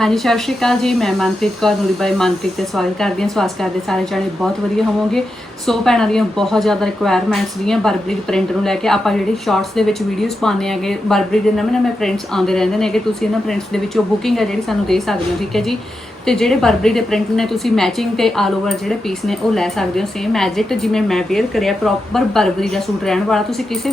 ਹਾਂਜੀ, ਸਤਿ ਸ਼੍ਰੀ ਅਕਾਲ ਜੀ। ਮੈਂ ਮਨਪ੍ਰੀਤ ਕੌਰ ਨੂਰੀ ਬਾਈ ਮਨਪ੍ਰੀਤ ਤੇ ਸਵਾਗਤ ਕਰਦੀ ਹਾਂ। ਸਵਾਸ ਕਰਦੇ ਸਾਰੇ ਜਾਣੇ। ਬਹੁਤ ਵਧੀਆ ਹੋਵੋਗੇ। ਸੋ ਭੈਣਾਂ ਦੀਆਂ ਬਹੁਤ ਜ਼ਿਆਦਾ ਰਿਕੁਆਇਰਮੈਂਟਸ ਦੀਆਂ ਬਰਬਰੀ ਪ੍ਰਿੰਟ ਨੂੰ ਲੈ ਕੇ ਆਪਾਂ ਜਿਹੜੀ ਸ਼ਾਰਟਸ ਦੇ ਵਿੱਚ ਵੀਡੀਓਜ਼ ਪਾਉਂਦੇ ਆਗੇ ਬਰਬਰੀ ਦੇ ਨਵੇਂ ਨਵੇਂ ਪ੍ਰਿੰਟਸ ਆਉਂਦੇ ਰਹਿੰਦੇ ਨੇ ਕਿ ਤੁਸੀਂ ਇਹਨਾਂ ਪ੍ਰਿੰਟਸ ਦੇ ਵਿੱਚੋਂ ਬੁਕਿੰਗ ਹੈ ਜਿਹੜੀ ਸਾਨੂੰ ਦੇ ਸਕਦੇ ਹੋ, ਠੀਕ ਹੈ ਜੀ? ਤੇ ਜਿਹੜੇ ਬਰਬਰੀ ਦੇ ਪ੍ਰਿੰਟ ਨੇ, ਤੁਸੀਂ ਮੈਚਿੰਗ ਤੇ ਆਲ ਓਵਰ ਜਿਹੜੇ ਪੀਸ ਨੇ ਉਹ ਲੈ ਸਕਦੇ ਹੋ। ਸੇਮ ਐਜ ਇਟ ਜਿਵੇਂ ਮੈਂ ਵੇਅਰ ਕਰਿਆ ਪ੍ਰੋਪਰ ਬਰਬਰੀ ਦਾ ਸੂਟ ਰਹਿਣ ਵਾਲਾ, ਤੁਸੀਂ ਕਿਸੇ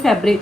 ਫੈਬਰਿਕ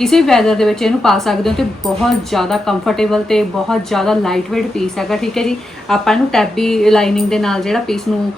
ਕਿਸੇ ਵੈਦਰ ਦੇ ਵਿੱਚ ਇਹਨੂੰ ਪਾ ਸਕਦੇ ਹੋ ਤੇ ਬਹੁਤ ਜ਼ਿਆਦਾ ਕੰਫਰਟੇਬਲ ਤੇ ਬਹੁਤ ਜ਼ਿਆਦਾ ਲਾਈਟ weight ਪੀਸ ਹੈਗਾ, ਠੀਕ ਹੈ ਜੀ? ਆਪਾਂ ਇਹਨੂੰ ਟੈਬੀ ਲਾਈਨਿੰਗ ਦੇ ਨਾਲ ਜਿਹੜਾ ਪੀਸ ਨੂੰ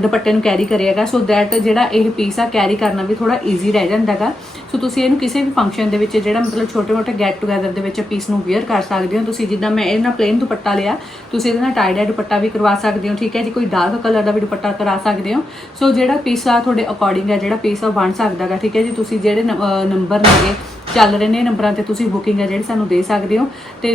ਦੁਪੱਟੇ ਨੂੰ ਕੈਰੀ ਕਰਿਆਗਾ ਸੋ ਦੈਟ ਜਿਹੜਾ ਇਹ ਪੀਸ ਆ ਕੈਰੀ ਕਰਨਾ ਵੀ ਥੋੜਾ ਈਜ਼ੀ ਰਹਿ ਜਾਂਦਾਗਾ ਸੋ ਤੁਸੀਂ ਇਹਨੂੰ ਕਿਸੇ ਵੀ ਫੰਕਸ਼ਨ ਦੇ ਵਿੱਚ ਜਿਹੜਾ ਮਤਲਬ ਛੋਟੇ ਮੋਟੇ ਗੈਟ ਟੂਗੇਦਰ ਦੇ ਵਿੱਚ ਪੀਸ ਨੂੰ ਵੇਅਰ ਕਰ ਸਕਦੇ ਹੋ। ਤੁਸੀਂ ਜਿੱਦਾਂ ਮੈਂ ਇਹਦੇ ਨਾਲ ਪਲੇਨ ਦੁਪੱਟਾ ਲਿਆ, ਤੁਸੀਂ ਇਹਦੇ ਨਾਲ ਟਾਈਡ ਡਾਈ ਦੁਪੱਟਾ ਵੀ ਕਰਵਾ ਸਕਦੇ ਹੋ, ਠੀਕ ਹੈ ਜੀ? ਕੋਈ ਡਾਰਕ ਕਲਰ ਦਾ ਵੀ ਦੁਪੱਟਾ ਕਰਾ ਸਕਦੇ ਹੋ। ਸੋ ਜਿਹੜਾ ਪੀਸ ਆ ਤੁਹਾਡੇ ਅਕੋਰਡਿੰਗ ਹੈ ਜਿਹੜਾ ਪੀਸ ਆ ਬਣ ਸਕਦਾਗਾ ਠੀਕ ਹੈ ਜੀ? ਤੁਸੀਂ ਜਿਹੜੇ ਨੰਬਰ ਨੇਗੇ ਚੱਲ ਰਹੇ ਨੇ ਨੰਬਰਾਂ ਤੇ ਤੁਸੀਂ ਬੁਕਿੰਗ ਹੈ ਜਿਹੜੀ ਸਾਨੂੰ ਦੇ ਸਕਦੇ ਹੋ। ਤੇ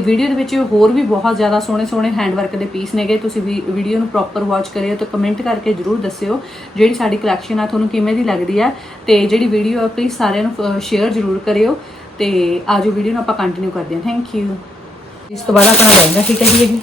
ਵੀਡੀਓ ਦੇ ਵਿੱਚ ਹੋਰ ਵੀ ਬਹੁਤ ਜ਼ਿਆਦਾ ਸੋਹਣੇ ਸੋਹਣੇ ਹੈਂਡਵਰਕ ਦੇ ਪੀਸ ਨੇਗੇ। ਤੁਸੀਂ ਵੀ ਵੀਡੀਓ ਨੂੰ ਪ੍ਰੋਪਰ ਵਾਚ ਕਰਿਓ ਤੇ ਕਮੈਂਟ ਕਰਕੇ ਜਰੂਰ ਦੱਸਿਓ ਜਿਹੜੀ ਸਾਡੀ ਕਲੈਕਸ਼ਨ ਆ, ਤੁਹਾਨੂੰ ਕਿਵੇਂ ਦੀ ਲੱਗਦੀ ਆ। ਤੇ ਜਿਹੜੀ ਵੀਡੀਓ ਆ ਪਲੀਜ਼ ਸਾਰਿਆਂ ਨੂੰ ਸ਼ੇਅਰ ਜਰੂਰ ਕਰਿਓ। ਤੇ ਆਜੋ ਵੀਡੀਓ ਨੂੰ ਆਪਾਂ ਕੰਟੀਨਿਊ ਕਰਦੇ ਹਾਂ। ਥੈਂਕ ਯੂ ਇਸ ਤੋਂ ਬਾਅਦ ਆਪਣਾ ਲਹਿੰਗਾ, ਠੀਕ ਹੈ ਜੀ ਇਹ?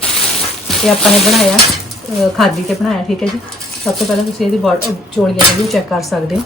ਇਹ ਆਪਾਂ ਨੇ ਬਣਾਇਆ ਖਾਦੀ ਤੇ ਬਣਾਇਆ, ਠੀਕ ਹੈ ਜੀ। ਸਭ ਤੋਂ ਪਹਿਲਾਂ ਤੁਸੀਂ ਇਹਦੀ ਬਾਟ ਚੋਲੀਆਂ ਜਿਹੜੀ ਚੈੱਕ ਕਰ ਸਕਦੇ ਹੋ।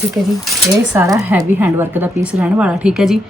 ਠੀਕ ਹੈ ਜੀ। ਇਹ ਸਾਰਾ ਹੈਵੀ ਹੈਂਡਵਰਕ ਦਾ ਪੀਸ ਰਹਿਣ ਵਾਲਾ, ਠੀਕ ਹੈ ਜੀ।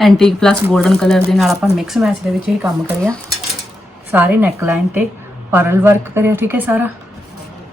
ਐਂਟੀਕ ਪਲੱਸ 골ਡਨ ਕਲਰ ਦੇ ਨਾਲ ਆਪਾਂ ਮਿਕਸ ਮੈਚ ਦੇ ਵਿੱਚ ਇਹ ਕੰਮ ਕਰਿਆ। ਸਾਰੇ ਨੈਕ ਲਾਈਨ ਤੇ ਪਰਲ ਵਰਕ ਕਰਿਆ, ਠੀਕ ਹੈ ਸਾਰਾ।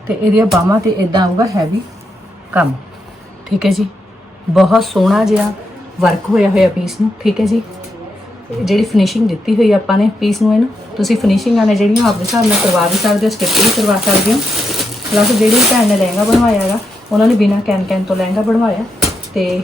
ਤੇ ਇਹਦੀਆਂ ਬਾਹਾਂ ਤੇ ਇਦਾਂ ਆਊਗਾ ਹੈਵੀ ਕੰਮ, ਠੀਕ ਹੈ ਜੀ। ਬਹੁਤ ਸੋਹਣਾ ਜਿਹਾ ਵਰਕ ਹੋਇਆ ਹੋਇਆ ਪੀਸ ਨੂੰ, ਠੀਕ ਹੈ ਜੀ। ਜਿਹੜੀ ਫਿਨਿਸ਼ਿੰਗ ਦਿੱਤੀ ਹੋਈ ਆਪਾਂ ਨੇ ਪੀਸ ਨੂੰ ਇਹਨੂੰ, ਤੁਸੀਂ ਫਿਨਿਸ਼ਿੰਗਾਂ ਨੇ ਜਿਹੜੀਆਂ ਆਪਣੇ ਹਿਸਾਬ ਨਾਲ ਕਰਵਾ ਵੀ ਸਕਦੇ ਹੋ ਸਟਿਚ ਵੀ ਕਰਵਾ ਸਕਦੇ ਹੋ। ਪਲੱਸ ਜਿਹੜੀ ਭੈਣ ਨੇ ਲਹਿੰਗਾ ਬਣਵਾਇਆ ਹੈਗਾ ਉਹਨਾਂ ਨੇ ਬਿਨਾ ਕੈਨ ਕੈਨ ਤੋਂ ਲਹਿੰਗਾ ਬਣਵਾਇਆ ਤੇ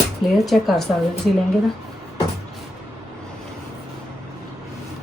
ਫਲੇਅਰ ਚੈੱਕ ਕਰ ਸਕਦੇ ਹੋ ਤੁਸੀਂ ਲਹਿੰਗੇ ਦਾ।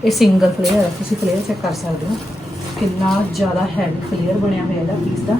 ਇਹ ਸਿੰਗਲ ਫਲੇਅਰ ਹੈ ਤੁਸੀਂ ਫਲੇਅਰ ਚੈੱਕ ਕਰ ਸਕਦੇ ਹੋ। ਕਿੰਨਾ ਜ਼ਿਆਦਾ ਹੈਵੀ ਫਲੇਅਰ ਬਣਿਆ ਹੋਇਆ ਇਹਦਾ ਪੀਸ ਦਾ।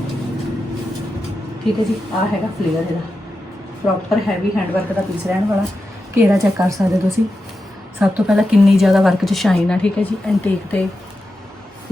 ਠੀਕ ਹੈ ਜੀ ਆ ਹੈਗਾ ਫਲੇਅਰ ਇਹਦਾ। ਪ੍ਰੋਪਰ ਹੈਵੀ ਹੈਂਡਵਰਕ ਦਾ ਪੀਸ ਰਹਿਣ ਵਾਲਾ। ਘੇਰਾ ਚੈੱਕ ਕਰ ਸਕਦੇ ਹੋ ਤੁਸੀਂ? ਸਭ ਤੋਂ ਪਹਿਲਾਂ ਕਿੰਨੀ ਜ਼ਿਆਦਾ ਵਰਕ 'ਚ ਸ਼ਾਈਨ ਆ, ਠੀਕ ਹੈ ਜੀ। ਐਂਟੀਕ ਤੇ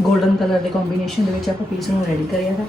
골ਡਨ ਕਲਰ ਦੇ ਕੰਬੀਨੇਸ਼ਨ ਦੇ ਵਿੱਚ ਆਪਾਂ ਪੀਸ ਨੂੰ ਰੈਡੀ ਕਰਿਆ ਹੈ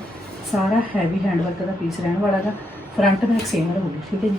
ਸਾਰਾ ਹੈਵੀ ਹੈਂਡਵਰਕ ਦਾ ਪੀਸ ਰਹਿਣ ਵਾਲਾ ਹੈ ਫਰੰਟ ਬੈਕ ਸੇਮ ਰਹੂਗੀ, ਠੀਕ ਹੈ ਜੀ।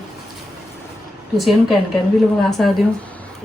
ਤੁਸੀਂ ਇਹਨੂੰ ਕੈਨ ਕੈਨ ਵੀ ਲਗਾ ਸਕਦੇ ਹੋ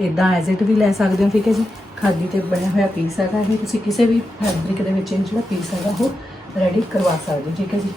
ਇਦਾਂ ਐਜ਼ ਇਟ ਵੀ ਲੈ ਸਕਦੇ ਹੋ, ਠੀਕ ਹੈ ਜੀ। ਖਾਦੀ ਤੇ ਬਣਿਆ ਹੋਇਆ ਪੀਸ ਹੈਗਾ ਇਹ, ਤੁਸੀਂ ਕਿਸੇ ਵੀ ਫੈਬਰਿਕ ਦੇ ਵਿੱਚ ਇਹ ਜਿਹੜਾ ਪੀਸ ਹੈਗਾ ਉਹ ਰੈਡੀ ਕਰਵਾ ਸਕਦੇ ਹੋ, ਠੀਕ ਹੈ ਜੀ।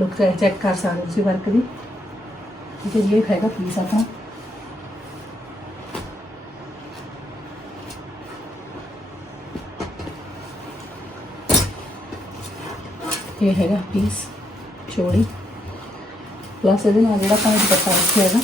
ਲੁੱਕ ਚੈੱਕ ਕਰ ਸਕਦੇ ਹੋ ਤੁਸੀਂ ਵਰਕ ਦੀ। ਠੀਕ ਹੈ ਜੀ, ਇਹ ਹੈਗਾ ਪੀਸ ਆਪਣਾ ਇਹ ਹੈਗਾ ਪੀਸ ਚੋੜੀ। ਪਲੱਸ ਇਹਦੇ ਨਾਲ ਜਿਹੜਾ ਆਪਾਂ ਨੇ ਦੁਪੱਟਾ ਰੱਖਿਆ ਹੈਗਾ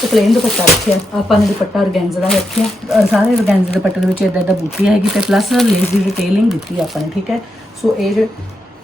ਤੇ ਪਲੇਨ ਦੁਪੱਟਾ ਰੱਖਿਆ। ਆਪਾਂ ਨੇ ਦੁਪੱਟਾ ਔਰਗੈਂਜ਼ਾ ਦਾ ਰੱਖਿਆ। ਸਾਰੇ ਔਰਗੈਂਜ਼ਾ ਦੁਪੱਟੇ ਦੇ ਵਿੱਚ ਇਦਾਂ ਇਦਾਂ ਬੂਟੀ ਹੈਗੀ ਤੇ ਪਲੱਸ ਲੇਸ ਦੀ ਡਿਟੇਲਿੰਗ ਦਿੱਤੀ ਆਪਾਂ ਨੇ, ਠੀਕ ਹੈ? ਸੋ ਇਹ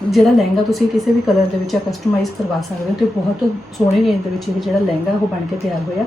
ਜਿਹੜਾ ਲਹਿੰਗਾ ਤੁਸੀਂ ਕਿਸੇ ਵੀ ਕਲਰ ਦੇ ਵਿੱਚ ਕਸਟਮਾਈਜ਼ ਕਰਵਾ ਸਕਦੇ ਹੋ ਤੇ ਬਹੁਤ ਸੋਹਣੇ ਰੇਂਜ ਦੇ ਵਿੱਚ ਇਹ ਜਿਹੜਾ ਲਹਿੰਗਾ ਉਹ ਬਣ ਕੇ ਤਿਆਰ ਹੋਇਆ।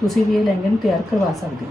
ਤੁਸੀਂ ਵੀ ਇਹ ਲਹਿੰਗੇ ਨੂੰ ਤਿਆਰ ਕਰਵਾ ਸਕਦੇ ਹੋ।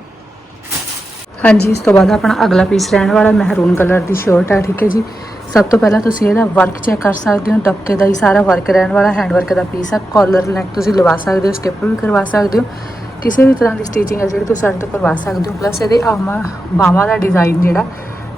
ਹਾਂਜੀ, ਇਸ ਤੋਂ ਬਾਅਦ ਆਪਣਾ ਅਗਲਾ ਪੀਸ ਰਹਿਣ ਵਾਲਾ ਮਹਿਰੂਨ ਕਲਰ ਦੀ ਸ਼ਰਟ ਆ, ਠੀਕ ਹੈ ਜੀ। ਸਭ ਤੋਂ ਪਹਿਲਾਂ ਤੁਸੀਂ ਇਹਦਾ ਵਰਕ ਚੈੱਕ ਕਰ ਸਕਦੇ ਹੋ, ਦਬਕੇ ਦਾ ਹੀ ਸਾਰਾ ਵਰਕ ਰਹਿਣ ਵਾਲਾ ਹੈਂਡ ਵਰਕ ਦਾ ਪੀਸ ਆ ਕਾਲਰ ਨੈਕ ਤੁਸੀਂ ਲਵਾ ਸਕਦੇ ਹੋ ਸਕਿਪ ਵੀ ਕਰਵਾ ਸਕਦੇ ਹੋ, ਕਿਸੇ ਵੀ ਤਰ੍ਹਾਂ ਦੀ ਸਟਿਚਿੰਗ ਹੈ ਜਿਹੜੀ ਤੁਸੀਂ ਸਾਡੇ ਤੋਂ ਕਰਵਾ ਸਕਦੇ ਹੋ ਪਲੱਸ ਇਹਦੇ ਆਮਾ ਬਾਹਾਂ ਦਾ ਡਿਜ਼ਾਈਨ ਜਿਹੜਾ,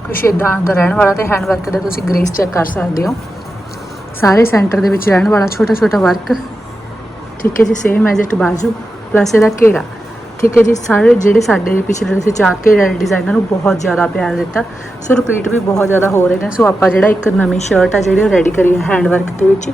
ਕੁਛ ਇਦਾਂ ਦਾ ਰਹਿਣ ਵਾਲਾ ਤੇ ਹੈਂਡ ਵਰਕ ਦਾ ਤੁਸੀਂ ਗ੍ਰੇਸ ਚੈੱਕ ਕਰ ਸਕਦੇ ਹੋ। ਸਾਰੇ ਸੈਂਟਰ ਦੇ ਵਿੱਚ ਰਹਿਣ ਵਾਲਾ ਛੋਟਾ ਛੋਟਾ ਵਰਕ ਠੀਕ ਹੈ ਜੀ ਸੇਮ ਐਜ਼ ਇਟ ਬਾਜੂ ਪਲੱਸ ਇਹਦਾ ਘੇਰਾ। ਠੀਕ ਹੈ ਜੀ, ਸਾਰੇ ਜਿਹੜੇ ਸਾਡੇ ਪਿਛਲੇ ਦੇ ਚਾਕ ਕੇ ਡਿਜ਼ਾਈਨਰ ਨੂੰ ਬਹੁਤ ਜ਼ਿਆਦਾ ਪਿਆਰ ਦਿੱਤਾ। ਸੋ ਰਿਪੀਟ ਵੀ ਬਹੁਤ ਜ਼ਿਆਦਾ ਹੋ ਰਹੇ ਨੇ। ਸੋ ਆਪਾਂ ਜਿਹੜਾ ਇੱਕ ਨਵੀਂ ਸ਼ਰਟ ਆ ਜਿਹੜੀ ਉਹ ਰੈਡੀ ਕਰੀ ਹੈ ਹੈਂਡ ਵਰਕ ਦੇ ਵਿੱਚ।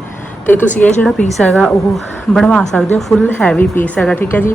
ਤੇ ਤੁਸੀਂ ਇਹ ਜਿਹੜਾ ਪੀਸ ਹੈਗਾ, ਉਹ ਬਣਵਾ ਸਕਦੇ ਹੋ ਫੁੱਲ ਹੈਵੀ ਪੀਸ ਹੈਗਾ, ਠੀਕ ਹੈ ਜੀ।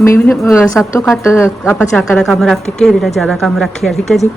ਮੇਨ ਸਭ ਤੋਂ ਘੱਟ ਆਪਾਂ ਚਾਕਾ ਦਾ ਕੰਮ ਰੱਖ ਕੇ, ਘੇਰੇ ਦਾ ਜ਼ਿਆਦਾ ਕੰਮ ਰੱਖਿਆ, ਠੀਕ ਹੈ ਜੀ।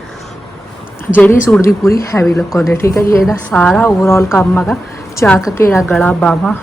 ਜਿਹੜੀ ਸੂਟ ਦੀ ਪੂਰੀ ਹੈਵੀ ਲੁੱਕ ਆਉਂਦੀ ਹੈ, ਠੀਕ ਹੈ ਜੀ। ਇਹਦਾ ਸਾਰਾ ਓਵਰਆਲ ਕੰਮ ਹੈਗਾ, ਚਾਕ ਘੇਰਾ, ਗਲਾ, ਬਾਹਾਂ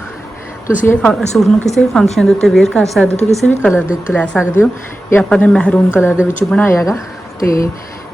ਤੁਸੀਂ ਇਹ ਫੰ- ਸੂਟ ਨੂੰ ਕਿਸੇ ਵੀ ਫੰਕਸ਼ਨ ਦੇ ਉੱਤੇ ਵੇਅਰ ਕਰ ਸਕਦੇ ਹੋ ਤੇ ਕਿਸੇ ਵੀ ਕਲਰ ਦੇ ਉੱਤੇ ਲੈ ਸਕਦੇ ਹੋ। ਇਹ ਆਪਾਂ ਨੇ ਮਹਿਰੂਨ ਕਲਰ ਦੇ ਵਿੱਚ ਬਣਾਇਆ ਹੈਗਾ ਤੇ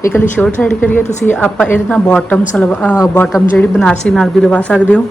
ਇਹ ਕੱਲੀ ਸ਼ਰਟ ਰੈਡੀ ਕਰੀਏ। ਤੁਸੀਂ ਆਪਾਂ ਇਹਦੇ ਨਾਲ ਬਾਟਮ ਸਲਵਾ ਬਾਟਮ ਜਿਹੜੀ ਬਨਾਰਸੀ ਨਾਲ ਵੀ ਲਵਾ ਸਕਦੇ ਹੋ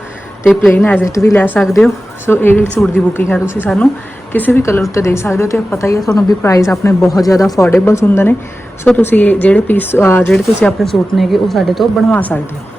ਤੇ ਪਲੇਨ ਐਜ਼ ਇਟ ਵੀ ਲੈ ਸਕਦੇ ਹੋ। ਸੋ ਇਹ ਸੂਟ ਦੀ ਬੁਕਿੰਗ ਹੈ ਤੁਸੀਂ ਸਾਨੂੰ ਕਿਸੇ ਵੀ ਕਲਰ ਉੱਤੇ ਦੇ ਸਕਦੇ ਹੋ ਤੇ ਪਤਾ ਹੀ ਹੈ ਤੁਹਾਨੂੰ ਵੀ ਪ੍ਰਾਈਸ ਆਪਣੇ ਬਹੁਤ ਜ਼ਿਆਦਾ ਅਫੋਰਡੇਬਲ ਹੁੰਦੇ ਨੇ। ਸੋ ਤੁਸੀਂ ਜਿਹੜੇ ਪੀਸ ਜਿਹੜੇ ਤੁਸੀਂ ਆਪਣੇ ਸੂਟ ਨੇਗੇ ਉਹ ਸਾਡੇ ਤੋਂ ਬਣਵਾ ਸਕਦੇ ਹੋ।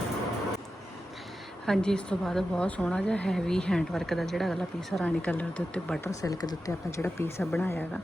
ਹਾਂਜੀ, ਇਸ ਤੋਂ ਬਾਅਦ ਬਹੁਤ ਸੋਹਣਾ ਜਿਹਾ ਹੈਵੀ ਹੈਂਡ ਵਰਕ ਦਾ ਜਿਹੜਾ ਅਗਲਾ ਪੀਸ ਆ, ਰਾਣੀ ਕਲਰ ਦੇ ਉੱਤੇ ਬਟਰ ਸਿਲਕ ਦੇ ਉੱਤੇ ਆਪਾਂ ਜਿਹੜਾ ਪੀਸ ਆ ਬਣਾਇਆ ਹੈਗਾ।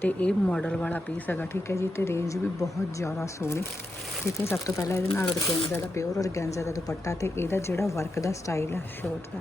ਤੇ ਇਹ ਮਾਡਲ ਵਾਲਾ ਪੀਸ ਹੈਗਾ, ਠੀਕ ਹੈ ਜੀ, ਤੇ ਰੇਂਜ ਵੀ ਬਹੁਤ ਜ਼ਿਆਦਾ ਸੋਹਣੀ। ਠੀਕ ਹੈ, ਸਭ ਤੋਂ ਪਹਿਲਾਂ ਇਹਦੇ ਨਾਲ ਔਰਗੈਂਜ਼ਾ ਦਾ ਪਿਓਰ ਔਰਗੈਂਜ਼ਾ ਦਾ ਦੁਪੱਟਾ ਤੇ ਇਹਦਾ ਜਿਹੜਾ ਵਰਕ ਦਾ ਸਟਾਈਲ ਹੈ ਸ਼ੋਰਟ ਦਾ,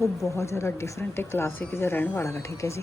ਉਹ ਬਹੁਤ ਜ਼ਿਆਦਾ ਡਿਫਰੈਂਟ ਤੇ ਕਲਾਸਿਕ ਜਿਹਾ ਰਹਿਣ ਵਾਲਾ ਹੈ ਠੀਕ ਹੈ ਜੀ।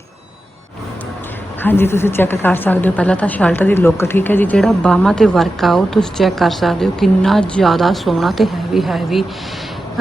ਹਾਂਜੀ, ਤੁਸੀਂ ਚੈੱਕ ਕਰ ਸਕਦੇ ਹੋ, ਪਹਿਲਾਂ ਤਾਂ ਸ਼ਰਟ ਦੀ ਲੁੱਕ ਠੀਕ ਹੈ ਜੀ, ਜਿਹੜਾ ਬਾਹਾਂ ਤੇ ਵਰਕ ਆ, ਉਹ ਤੁਸੀਂ ਚੈੱਕ ਕਰ ਸਕਦੇ ਹੋ, ਕਿੰਨਾ ਜ਼ਿਆਦਾ ਸੋਹਣਾ ਤੇ ਹੈਵੀ ਹੈਵੀ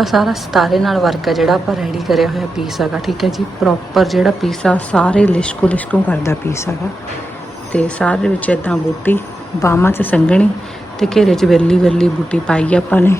ਆ ਸਾਰਾ ਸਤਾਰੇ ਨਾਲ ਵਰਕ ਹੈ ਜਿਹੜਾ ਆਪਾਂ ਰੈਡੀ ਕਰਿਆ ਹੋਇਆ ਪੀਸ ਹੈਗਾ, ਠੀਕ ਹੈ ਜੀ? ਪ੍ਰੋਪਰ ਜਿਹੜਾ ਪੀਸ ਆ, ਸਾਰੇ ਲਿਸ਼ਕੋ ਲਿਸ਼ਕੋ ਕਰਦਾ ਪੀਸ ਹੈਗਾ। ਤੇ ਸਾਰੇ ਵਿੱਚ ਇਦਾਂ ਬੂਟੀ, ਬਾਹਾਂ 'ਚ ਸੰਘਣੀ ਤੇ ਘੇਰੇ 'ਚ ਵੇਲੀ ਵੇਲੀ ਬੂਟੀ ਪਾਈ ਆਪਾਂ ਨੇ।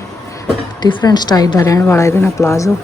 ਡਿਫਰੈਂਟ ਸਟਾਈਲ ਦਾ ਰਹਿਣ ਵਾਲਾ ਇਹਦੇ ਨਾਲ ਪਲਾਜ਼ੋ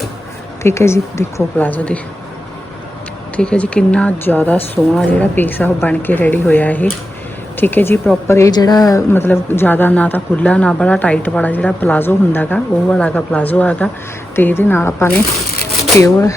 ਠੀਕ ਹੈ ਜੀ? ਦੇਖੋ ਪਲਾਜ਼ੋ ਦੀ। ਠੀਕ ਹੈ ਜੀ? ਕਿੰਨਾ ਜ਼ਿਆਦਾ ਸੋਹਣਾ ਜਿਹੜਾ ਪੀਸ ਆ, ਉਹ ਬਣ ਕੇ ਰੈਡੀ ਹੋਇਆ ਇਹ। ਠੀਕ ਹੈ ਜੀ ਪ੍ਰੋਪਰ ਇਹ ਜਿਹੜਾ ਮਤਲਬ ਜ਼ਿਆਦਾ ਨਾ ਤਾਂ ਖੁੱਲਾ ਨਾ ਬੜਾ ਟਾਈਟ ਵਾਲਾ ਜਿਹੜਾ ਪਲਾਜ਼ੋ ਹੁੰਦਾਗਾ ਉਹ ਵਾਲਾਗਾ ਪਲਾਜ਼ੋ ਆਗਾ ਤੇ ਇਹਦੇ ਨਾਲ ਆਪਾਂ ਨੇ ਪਿਓਰ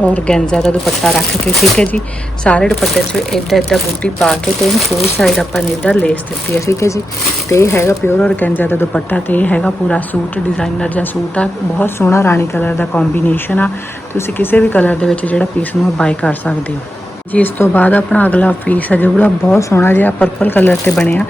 ਔਰਗੈਂਜ਼ਾ ਦਾ ਦੁਪੱਟਾ ਰੱਖ ਕੇ, ਠੀਕ ਹੈ ਜੀ, ਸਾਰੇ ਦੁਪੱਟੇ 'ਚ ਇਦਾਂ ਇਦਾਂ ਬੂਟੀ ਪਾ ਕੇ ਤੇ ਇਹਨੂੰ ਫੋਰ ਸਾਈਡ ਆਪਾਂ ਨੇ ਇਦਾਂ ਲੇਸ ਦਿੱਤੀ ਹੈ, ਠੀਕ ਹੈ ਜੀ। ਤੇ ਇਹ ਹੈਗਾ ਪਿਓਰ ਔਰਗੈਂਜ਼ਾ ਦਾ ਦੁਪੱਟਾ ਤੇ ਇਹ ਹੈਗਾ ਪੂਰਾ ਸੂਟ ਡਿਜ਼ਾਈਨਰ ਜਾਂ ਸੂਟ ਆ, ਬਹੁਤ ਸੋਹਣਾ ਰਾਣੀ ਕਲਰ ਦਾ ਕੰਬੀਨੇਸ਼ਨ ਆ। ਤੁਸੀਂ ਕਿਸੇ ਵੀ ਕਲਰ ਦੇ ਵਿੱਚ ਜਿਹੜਾ ਪੀਸ ਨੂੰ ਬਾਈ ਕਰ ਸਕਦੇ ਹੋ। ਜੀ, ਇਸ ਤੋਂ ਬਾਅਦ ਆਪਣਾ ਅਗਲਾ ਪੀਸ ਹੈ ਜਿਹੜਾ ਬਹੁਤ ਸੋਹਣਾ ਜਿਹਾ ਪਰਪਲ ਕਲਰ ਤੇ ਬਣਿਆ।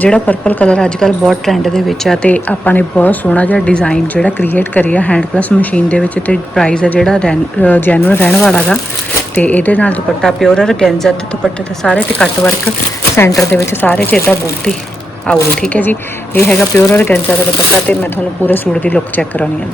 ਜਿਹੜਾ ਪਰਪਲ ਕਲਰ ਅੱਜ ਕੱਲ ਬਹੁਤ ਟ੍ਰੈਂਡ ਦੇ ਵਿੱਚ ਆ ਤੇ ਆਪਾਂ ਨੇ ਬਹੁਤ ਸੋਹਣਾ ਜਿਹਾ ਡਿਜ਼ਾਈਨ ਜਿਹੜਾ ਕ੍ਰੀਏਟ ਕਰਿਆ ਹੈਂਡ ਪਲੱਸ ਮਸ਼ੀਨ ਦੇ ਵਿੱਚ ਤੇ ਪ੍ਰਾਈਸ ਹੈ ਜਿਹੜਾ ਜੈਨੂਅਲ ਰਹਿਣ ਵਾਲਾ ਗਾ। ਤੇ ਇਹਦੇ ਨਾਲ ਦੁਪੱਟਾ ਪਿਓਰ ਔਰਗੈਂਜ਼ਾ ਤੇ ਦੁਪੱਟੇ ਤੇ ਸਾਰੇ ਤੇ ਕੱਟ ਵਰਕ ਸੈਂਟਰ ਦੇ ਵਿੱਚ ਸਾਰੇ ਚ ਇਦਾਂ ਬੂਟੀ ਆਊਗੀ ਠੀਕ ਹੈ ਜੀ? ਇਹ ਹੈਗਾ ਪਿਓਰ ਔਰਗੈਂਜ਼ਾ ਦਾ ਦੁਪੱਟਾ ਤੇ ਮੈਂ ਤੁਹਾਨੂੰ ਪੂਰੇ ਸੂਟ ਦੀ ਲੁੱਕ ਚੈੱਕ ਕਰਾਉਣੀ ਹੈ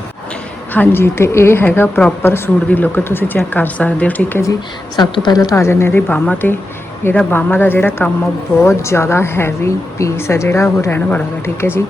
ਹਾਂਜੀ, ਤੇ ਇਹ ਹੈਗਾ ਪ੍ਰੋਪਰ ਸੂਟ ਦੀ ਲੁੱਕ ਤੁਸੀਂ ਚੈੱਕ ਕਰ ਸਕਦੇ ਹੋ, ਠੀਕ ਹੈ ਜੀ? ਸਭ ਤੋਂ ਪਹਿਲਾਂ ਤਾਂ ਆ ਜਾਂਦੇ ਇਹਦੇ ਬਾਹਾਂ ਤੇ। ਇਹਦਾ ਬਾਹਾਂ ਦਾ ਜਿਹੜਾ ਕੰਮ ਆ ਬਹੁਤ ਜ਼ਿਆਦਾ ਹੈਵੀ ਪੀਸ ਹੈ ਜਿਹੜਾ ਉਹ ਰਹਿਣ ਵਾਲਾ ਹੈ ਠੀਕ ਹੈ ਜੀ?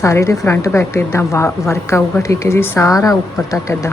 ਸਾਰੇ ਦੇ ਫਰੰਟ ਬੈਕ ਤੇ ਇਦਾਂ ਵਰਕ ਆਊਗਾ, ਠੀਕ ਹੈ ਜੀ? ਸਾਰਾ ਉੱਪਰ ਤੱਕ ਇਦਾਂ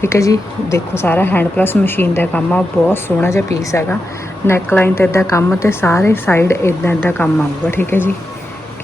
ਠੀਕ ਹੈ ਜੀ? ਦੇਖੋ, ਸਾਰਾ ਹੈਂਡ ਪਲੱਸ ਮਸ਼ੀਨ ਦਾ ਕੰਮ ਆ ਬਹੁਤ ਸੋਹਣਾ ਜਿਹਾ ਪੀਸ ਹੈਗਾ। ਨੈਕ ਲਾਈਨ ਤੇ ਇਦਾਂ ਕੰਮ ਤੇ ਸਾਰੇ ਸਾਈਡ ਇਦਾਂ ਇਦਾਂ ਕੰਮ ਆਊਗਾ, ਠੀਕ ਹੈ ਜੀ?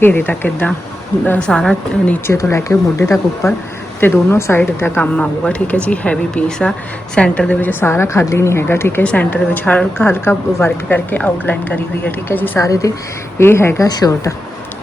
ਘੇਰੇ ਤੱਕ ਇਦਾਂ ਸਾਰਾ ਨੀਚੇ ਤੋਂ ਲੈ ਕੇ ਮੋਢੇ ਤੱਕ ਉੱਪਰ। ਤੇ ਦੋਨੋਂ ਸਾਈਡ ਦਾ ਕੰਮ ਆਊਗਾ, ਠੀਕ ਹੈ ਜੀ? ਹੈਵੀ ਪੀਸ ਆ। ਸੈਂਟਰ ਦੇ ਵਿੱਚ ਸਾਰਾ ਖਾਲੀ ਨਹੀਂ ਹੈਗਾ, ਠੀਕ ਹੈ? ਸੈਂਟਰ ਦੇ ਵਿੱਚ ਹਲਕਾ ਹਲਕਾ ਵਰਕ ਕਰਕੇ ਆਊਟਲਾਈਨ ਕਰੀ ਹੋਈ ਹੈ, ਠੀਕ ਹੈ ਜੀ? ਸਾਰੇ ਤੇ ਇਹ ਹੈਗਾ ਸ਼ਰਟ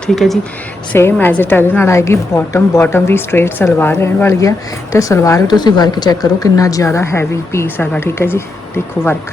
ਠੀਕ ਹੈ ਜੀ? ਸੇਮ ਐਜ਼ ਇਟ ਇਹਦੇ ਨਾਲ ਆਏਗੀ ਬਾਟਮ ਬਾਟਮ ਵੀ ਸਟ੍ਰੇਟ ਸਲਵਾਰ ਰਹਿਣ ਵਾਲੀ ਆ। ਤੇ ਸਲਵਾਰ ਵੀ ਤੁਸੀਂ ਵਰਕ ਚੈੱਕ ਕਰੋ ਕਿੰਨਾ ਜ਼ਿਆਦਾ ਹੈਵੀ ਪੀਸ ਹੈਗਾ, ਠੀਕ ਹੈ ਜੀ? ਦੇਖੋ ਵਰਕ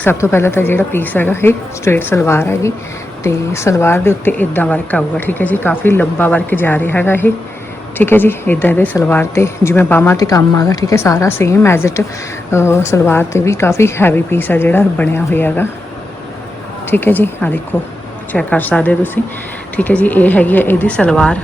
ਸਭ ਤੋਂ ਪਹਿਲਾਂ ਤਾਂ ਜਿਹੜਾ ਪੀਸ ਹੈਗਾ, ਇਹ ਸਟ੍ਰੇਟ ਸਲਵਾਰ ਹੈਗੀ। ਤੇ ਸਲਵਾਰ ਦੇ ਉੱਤੇ ਇਦਾਂ ਵਰਕ ਆਊਗਾ ਠੀਕ ਹੈ ਜੀ? ਕਾਫੀ ਲੰਬਾ ਵਰਕ ਜਾ ਰਿਹਾ ਹੈਗਾ ਇਹ ਠੀਕ ਹੈ ਜੀ? ਇਦਾਂ ਦੇ ਸਲਵਾਰ ਤੇ ਜਿਵੇਂ ਬਾਹਾਂ ਤੇ ਕੰਮ ਆਗਾ ਠੀਕ ਹੈ? ਸਾਰਾ ਸੇਮ ਐਜ਼ ਇਟ ਸਲਵਾਰ ਤੇ ਵੀ ਕਾਫੀ ਹੈਵੀ ਪੀਸ ਆ ਜਿਹੜਾ ਬਣਿਆ ਹੋਇਆ ਹੈਗਾ। ਠੀਕ ਹੈ ਜੀ? ਆ ਦੇਖੋ ਚੈੱਕ ਕਰ ਸਕਦੇ ਹੋ ਤੁਸੀਂ। ਠੀਕ ਹੈ ਜੀ ਇਹ ਹੈਗੀ ਹੈ ਇਹਦੀ ਸਲਵਾਰ।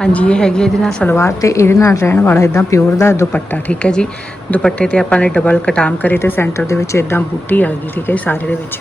ਹਾਂਜੀ ਇਹ ਹੈਗੀ ਇਹਦੇ ਨਾਲ ਸਲਵਾਰ ਤੇ ਇਹਦੇ ਨਾਲ ਰਹਿਣ ਵਾਲਾ ਇਦਾਂ ਪਿਓਰ ਦਾ ਦੁਪੱਟਾ ਠੀਕ ਹੈ ਜੀ? ਦੁਪੱਟੇ ਤੇ ਆਪਾਂ ਨੇ ਡਬਲ ਕਟਾਮ ਕਰੇ ਤੇ ਸੈਂਟਰ ਦੇ ਵਿੱਚ ਇਦਾਂ ਬੂਟੀ ਆ ਗਈ ਠੀਕ ਹੈ ਜੀ, ਸਾਰੇ ਦੇ ਵਿੱਚ।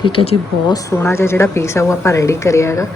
ਠੀਕ ਹੈ ਜੀ, ਬਹੁਤ ਸੋਹਣਾ ਜਿਹਾ ਜਿਹੜਾ ਪੀਸ ਆ ਉਹ ਆਪਾਂ ਰੈਡੀ ਕਰਿਆ ਹੈਗਾ।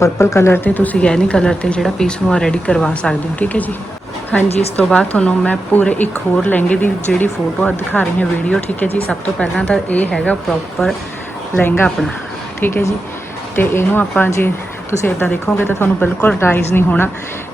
ਪਰਪਲ ਕਲਰ ਤੇ ਤੁਸੀਂ ਐਨੀ ਕਲਰ ਤੇ ਜਿਹੜਾ ਪੀਸ ਨੂੰ ਆ ਰੈਡੀ ਕਰਵਾ ਸਕਦੇ ਹੋ, ਠੀਕ ਹੈ ਜੀ? ਹਾਂਜੀ, ਇਸ ਤੋਂ ਬਾਅਦ ਤੁਹਾਨੂੰ ਮੈਂ ਪੂਰੇ ਇੱਕ ਹੋਰ ਲਹਿੰਗੇ ਦੀ ਜਿਹੜੀ ਫੋਟੋ ਆ ਦਿਖਾ ਰਹੀ ਹਾਂ ਵੀਡੀਓ ਠੀਕ ਹੈ ਜੀ? ਸਭ ਤੋਂ ਪਹਿਲਾਂ ਤਾਂ ਇਹ ਹੈਗਾ ਪ੍ਰੋਪਰ ਲਹਿੰਗਾ ਆਪਣਾ, ਠੀਕ ਹੈ ਜੀ? ਤੇ ਇਹਨੂੰ ਆਪਾਂ ਜੇ ਤੁਸੀਂ ਇਦਾਂ ਦੇਖੋਗੇ ਤਾਂ ਤੁਹਾਨੂੰ ਬਿਲਕੁਲ ਰਾਈਜ਼ ਨਹੀਂ ਹੋਣਾ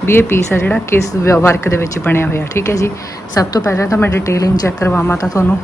ਵੀ ਇਹ ਪੀਸ ਆ ਜਿਹੜਾ ਕਿਸ ਵਰਕ ਦੇ ਵਿੱਚ ਬਣਿਆ ਹੋਇਆ, ਠੀਕ ਹੈ ਜੀ? ਸਭ ਤੋਂ ਪਹਿਲਾਂ ਤਾਂ ਮੈਂ ਡਿਟੇਲਿੰਗ ਚੈੱਕ ਕਰਵਾਵਾਂ ਤਾਂ ਤੁਹਾਨੂੰ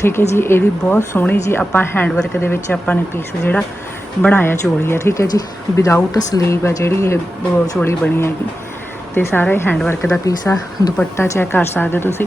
ਠੀਕ ਹੈ ਜੀ ਇਹਦੀ ਬਹੁਤ ਸੋਹਣੀ ਜੀ ਆਪਾਂ ਹੈਂਡ ਵਰਕ ਦੇ ਵਿੱਚ ਆਪਾਂ ਨੇ ਪੀਸ ਜਿਹੜਾ ਬਣਾਇਆ ਚੋਲੀ ਹੈ, ਠੀਕ ਹੈ ਜੀ? ਵਿਦਆਊਟ ਸਲੀਵ ਹੈ ਜਿਹੜੀ ਇਹ ਚੋਲੀ ਬਣੀ ਹੈਗੀ। ਤੇ ਸਾਰਾ ਇਹ ਹੈਂਡ ਵਰਕ ਦਾ ਪੀਸ ਆ, ਦੁਪੱਟਾ ਚੈੱਕ ਕਰ ਸਕਦੇ ਹੋ ਤੁਸੀਂ।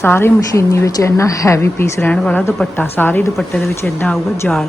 ਸਾਰੇ ਮਸ਼ੀਨੀ ਵਿੱਚ ਇੰਨਾ ਹੈਵੀ ਪੀਸ ਰਹਿਣ ਵਾਲਾ ਦੁਪੱਟਾ, ਸਾਰੇ ਦੁਪੱਟੇ ਦੇ ਵਿੱਚ ਇਦਾਂ ਆਊਗਾ ਜਾਲ,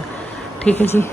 ਠੀਕ ਹੈ ਜੀ?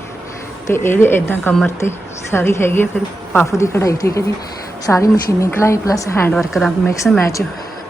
ਤੇ ਇਹਦੇ ਇਦਾਂ ਕਮਰ ਤੇ ਸਾਰੀ ਹੈਗੀ ਹੈ ਫਿਰ ਪਫ ਦੀ ਕਢਾਈ, ਠੀਕ ਹੈ ਜੀ? ਸਾਰੀ ਮਸ਼ੀਨੀ ਕਢਾਈ ਪਲੱਸ ਹੈਂਡ ਵਰਕ ਦਾ ਮਿਕਸ ਮੈਚ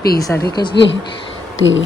ਪੀਸ ਆ, ਠੀਕ ਹੈ ਜੀ ਇਹ। ਤੇ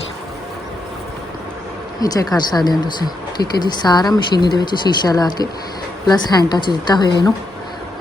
ਇਹ ਚੈੱਕ ਕਰ ਸਕਦੇ ਹੋ ਤੁਸੀਂ। ਠੀਕ ਹੈ ਜੀ, ਸਾਰਾ ਮਸ਼ੀਨੀ ਦੇ ਵਿੱਚ ਸ਼ੀਸ਼ਾ ਲਾ ਕੇ ਪਲੱਸ ਹੈਂਡ ਟੱਚ ਦਿੱਤਾ ਹੋਇਆ ਇਹਨੂੰ।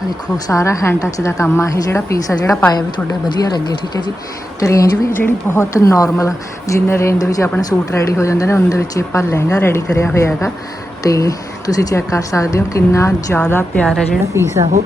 ਦੇਖੋ, ਸਾਰਾ ਹੈਂਡ ਟੱਚ ਦਾ ਕੰਮ ਆ, ਇਹ ਜਿਹੜਾ ਪੀਸ ਆ, ਜਿਹੜਾ ਪਾਇਆ ਵੀ ਤੁਹਾਡਾ ਵਧੀਆ ਲੱਗੇ, ਠੀਕ ਹੈ ਜੀ। ਤੇ ਰੇਂਜ ਵੀ ਜਿਹੜੀ ਬਹੁਤ ਨਾਰਮਲ ਜਿੰਨੇ ਰੇਂਜ ਦੇ ਵਿੱਚ ਆਪਣੇ ਸੂਟ ਰੈਡੀ ਹੋ ਜਾਂਦੇ ਨੇ ਉਹਨਾਂ ਦੇ ਵਿੱਚ ਆਪਾਂ ਲਹਿੰਗਾ ਰੈਡੀ ਕਰਿਆ ਹੋਇਆ ਹੈਗਾ। ਤੇ ਤੁਸੀਂ ਚੈੱਕ ਕਰ ਸਕਦੇ ਹੋ ਕਿੰਨਾ ਜ਼ਿਆਦਾ ਪਿਆਰਾ ਜਿਹੜਾ ਪੀਸ ਆ, ਉਹ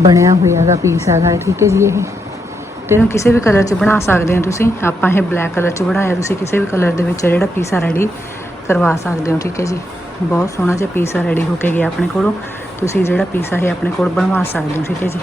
ਬਣਿਆ ਹੋਇਆ ਹੈਗਾ ਪੀਸ ਹੈਗਾ ਠੀਕ ਹੈ ਜੀ ਇਹ। ਤੇ ਇਹਨੂੰ ਕਿਸੇ ਵੀ ਕਲਰ 'ਚ ਬਣਾ ਸਕਦੇ ਹੋ ਤੁਸੀਂ। ਆਪਾਂ ਇਹ ਬਲੈਕ ਕਲਰ 'ਚ ਬਣਾਇਆ, ਤੁਸੀਂ ਕਿਸੇ ਵੀ ਕਲਰ ਦੇ ਵਿੱਚ ਜਿਹੜਾ ਪੀਸ ਆ ਰੈਡੀ ਕਰਵਾ ਸਕਦੇ ਹੋ, ਠੀਕ ਹੈ ਜੀ? ਬਹੁਤ ਸੋਹਣਾ ਜਿਹਾ ਪੀਸ ਆ ਰੈਡੀ ਹੋ ਕੇ ਗਿਆ ਆਪਣੇ ਕੋਲੋਂ। ਤੁਸੀਂ ਜਿਹੜਾ ਪੀਸ ਆ ਇਹ ਆਪਣੇ ਕੋਲ ਬਣਵਾ ਸਕਦੇ ਹੋ, ਠੀਕ ਹੈ ਜੀ?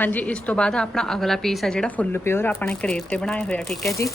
ਹਾਂਜੀ, ਇਸ ਤੋਂ ਬਾਅਦ ਆਪਣਾ ਅਗਲਾ ਪੀਸ ਹੈ ਜਿਹੜਾ ਫੁੱਲ ਪਿਓਰ ਆਪਣੇ ਕਰੇਪ ਤੇ ਬਣਾਇਆ ਹੋਇਆ, ਠੀਕ ਹੈ ਜੀ?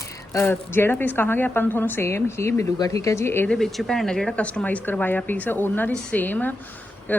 ਜਿਹੜਾ ਪੀਸ ਕਹਾਂਗੇ ਆਪਾਂ ਨੂੰ ਤੁਹਾਨੂੰ ਸੇਮ ਹੀ ਮਿਲੂਗਾ, ਠੀਕ ਹੈ ਜੀ? ਇਹਦੇ ਵਿੱਚ ਭੈਣ ਨੇ ਜਿਹੜਾ ਕਸਟਮਾਈਜ਼ ਕਰਵਾਇਆ ਪੀਸ ਉਹਨਾਂ ਦੀ ਸੇਮ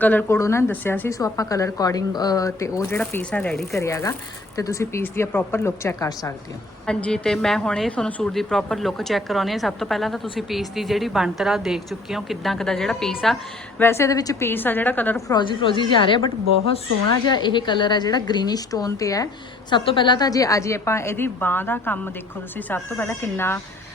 ਕਲਰ ਕੋਡ ਉਹਨਾਂ ਨੇ ਦੱਸਿਆ ਸੀ, ਸੋ ਆਪਾਂ ਕਲਰ ਕੋਡਿੰਗ ਤੇ ਉਹ ਜਿਹੜਾ ਪੀਸ ਆ ਰੈਡੀ ਕਰਿਆਗਾ, ਤੇ ਤੁਸੀਂ ਪੀਸ ਦੀ ਪ੍ਰੋਪਰ ਲੁੱਕ ਚੈੱਕ ਕਰ ਸਕਦੇ ਹੋ। ਹਾਂਜੀ, ਤੇ ਮੈਂ ਹੁਣ ਇਹ ਤੁਹਾਨੂੰ ਸੂਟ ਦੀ ਪ੍ਰੋਪਰ ਲੁੱਕ ਚੈੱਕ ਕਰਾਉਣੀ ਹੈ ਸਭ ਤੋਂ ਪਹਿਲਾਂ ਤਾਂ ਤੁਸੀਂ ਪੀਸ ਦੀ ਜਿਹੜੀ ਬਣਤਰ ਆ ਉਹ ਦੇਖ ਚੁੱਕੇ ਹੋ ਕਿੱਦਾਂ ਕਦਾ ਜਿਹੜਾ ਪੀਸ ਆ। ਵੈਸੇ ਇਹਦੇ ਵਿੱਚ ਪੀਸ ਆ ਜਿਹੜਾ ਕਲਰ ਫਰੋਜ਼ੀ ਫਰੋਜ਼ੀ ਜਿਹਾ ਆ ਰਿਹਾ ਬਟ ਬਹੁਤ ਸੋਹਣਾ ਜਿਹਾ ਇਹ ਕਲਰ ਆ ਜਿਹੜਾ ਗ੍ਰੀਨਿਸ਼ ਟੋਨ ਤੇ ਹੈ ਸਭ ਤੋਂ ਪਹਿਲਾਂ ਤਾਂ ਜੇ ਅੱਜ ਆਪਾਂ ਇਹਦੀ ਬਾਹ ਦਾ ਕੰਮ ਦੇਖੋ ਤੁਸੀਂ, ਸਭ ਤੋਂ ਪਹਿਲਾਂ ਕਿੰਨਾ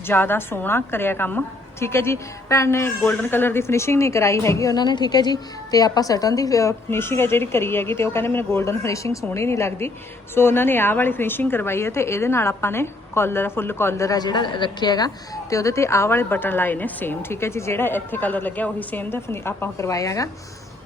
ਜ਼ਿਆਦਾ ਸੋਹਣਾ ਕਰਿਆ ਕੰਮ। ਠੀਕ ਹੈ ਜੀ। ਭੈਣ ਨੇ 골ਡਨ ਕਲਰ ਦੀ ਫਿਨਿਸ਼ਿੰਗ ਨਹੀਂ ਕਰਾਈ ਹੈਗੀ, ਉਹਨਾਂ ਨੇ ਠੀਕ ਹੈ ਜੀ। ਤੇ ਆਪਾਂ ਸਟਨ ਦੀ ਫਿਨਿਸ਼ਿੰਗ ਹੈ ਜਿਹੜੀ ਕਰੀ ਹੈਗੀ, ਤੇ ਉਹ ਕਹਿੰਦੇ ਮੈਨੂੰ 골ਡਨ ਫਿਨਿਸ਼ਿੰਗ ਸੋਹਣੀ ਨਹੀਂ ਲੱਗਦੀ। ਸੋ ਉਹਨਾਂ ਨੇ ਆਹ ਵਾਲੀ ਫਿਨਿਸ਼ਿੰਗ ਕਰਵਾਈ ਹੈ ਤੇ ਇਹਦੇ ਨਾਲ ਆਪਾਂ ਨੇ ਕਾਲਰ ਫੁੱਲ ਕਾਲਰ ਆ ਜਿਹੜਾ ਰੱਖਿਆ ਹੈਗਾ, ਤੇ ਉਹਦੇ ਤੇ ਆਹ ਵਾਲੇ ਬਟਨ ਲਾਏ ਨੇ ਸੇਮ ਠੀਕ ਹੈ ਜੀ। ਜਿਹੜਾ ਇੱਥੇ ਕਲਰ ਲੱਗਿਆ, ਉਹੀ ਸੇਮ ਦਾ ਫਿਨੀ- ਆਪਾਂ ਕਰਵਾਇਆ ਹੈਗਾ।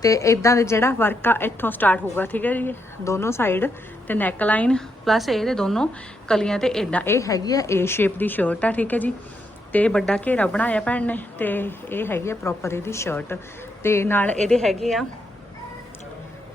ਤੇ ਇਦਾਂ ਦੇ ਜਿਹੜਾ ਵਰਕ ਆ, ਇੱਥੋਂ ਸਟਾਰਟ ਹੋਊਗਾ, ਠੀਕ ਹੈ ਜੀ। ਦੋਨੋਂ ਸਾਈਡ ਤੇ ਨੈਕ ਲਾਈਨ ਪਲੱਸ ਇਹਦੇ ਦੋਨੋਂ ਕਲੀਆਂ ਤੇ ਇਦਾਂ ਇਹ ਹੈਗੀ ਆ ਏ ਸ਼ੇਪ ਦੀ ਸ਼ਰਟ ਆ, ਠੀਕ ਹੈ ਜੀ। ਤੇ ਵੱਡਾ ਘੇਰਾ ਬਣਾਇਆ ਭੈਣ ਨੇ ਤੇ ਇਹ ਹੈਗੀ ਆ ਪ੍ਰੋਪਰ ਇਹਦੀ ਸ਼ਰਟ ਤੇ ਨਾਲ ਇਹਦੇ ਹੈਗੇ ਆ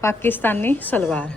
ਪਾਕਿਸਤਾਨੀ ਸਲਵਾਰ।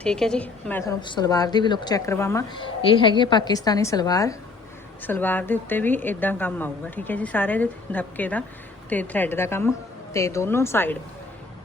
ਠੀਕ ਹੈ ਜੀ, ਮੈਂ ਤੁਹਾਨੂੰ ਸਲਵਾਰ ਦੀ ਵੀ ਲੁੱਕ ਚੈੱਕ ਕਰਵਾਵਾਂ। ਇਹ ਹੈਗੀ ਆ ਪਾਕਿਸਤਾਨੀ ਸਲਵਾਰ। ਸਲਵਾਰ ਦੇ ਉੱਤੇ ਵੀ ਇਦਾਂ ਕੰਮ ਆਊਗਾ, ਠੀਕ ਹੈ ਜੀ, ਸਾਰੇ ਦੇ ਦਬਕੇ ਦਾ ਤੇ ਥ੍ਰੈਡ ਦਾ ਕੰਮ ਤੇ ਦੋਨੋਂ ਸਾਈਡ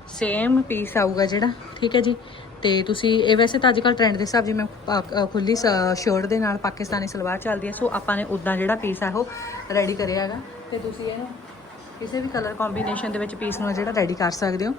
ਸੇਮ ਪੀਸ ਆਊਗਾ ਜਿਹੜਾ, ਠੀਕ ਹੈ ਜੀ। ਤੇ ਤੁਸੀਂ ਇਹ ਵੈਸੇ ਤਾਂ ਅੱਜ ਅੱਜਕੱਲ ਟ੍ਰੈਂਡ ਦੇ ਹਿਸਾਬ ਜਿਵੇਂ ਪਾ- ਅ, ਖੁੱਲੀ ਸ਼ਰਟ ਦੇ ਨਾਲ ਪਾਕਿਸਤਾਨੀ ਸਲਵਾਰ ਚੱਲਦੀ ਹੈ ਸੋ ਆਪਾਂ ਨੇ ਉਦਾਂ ਜਿਹੜਾ ਪੀਸ ਆ ਉਹ ਰੈਡੀ ਕਰਿਆ ਹੈਗਾ। ਤੇ ਤੁਸੀਂ ਇਹਨੂੰ ਕਿਸੇ ਵੀ ਕਲਰ ਕੰਬੀਨੇਸ਼ਨ ਦੇ ਵਿੱਚ ਪੀਸ ਨੂੰ ਜਿਹੜਾ ਰੈਡੀ ਕਰ ਸਕਦੇ ਹੋ।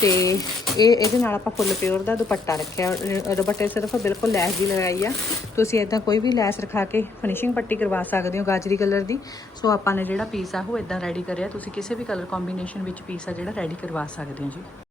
ਤੇ ਇਹ ਇਹਦੇ ਨਾਲ ਆਪਾਂ ਫੁੱਲ ਪਿਓਰ ਦਾ ਦੁਪੱਟਾ ਰੱਖਿਆ। ਦੁਪੱਟੇ ਸਿਰਫ ਬਿਲਕੁਲ ਲੈਸ ਦੀ ਲਗਾਈ ਆ। ਤੁਸੀਂ ਇਦਾਂ ਕੋਈ ਵੀ ਲੈਸ ਰਖਾ ਕੇ ਫਿਨਿਸ਼ਿੰਗ ਪੱਟੀ ਕਰਵਾ ਸਕਦੇ ਹੋ ਗਾਜਰੀ ਕਲਰ ਦੀ। ਸੋ ਆਪਾਂ ਨੇ ਜਿਹੜਾ ਪੀਸ ਆ ਉਹ ਇਦਾਂ ਰੈਡੀ ਕਰਿਆ। ਤੁਸੀਂ ਕਿਸੇ ਵੀ ਕਲਰ ਕੰਬੀਨੇਸ਼ਨ ਵਿੱਚ ਪੀਸ ਆ ਜਿਹੜਾ ਰੈਡੀ ਕਰਵਾ ਸਕਦੇ ਹੋ ਜੀ।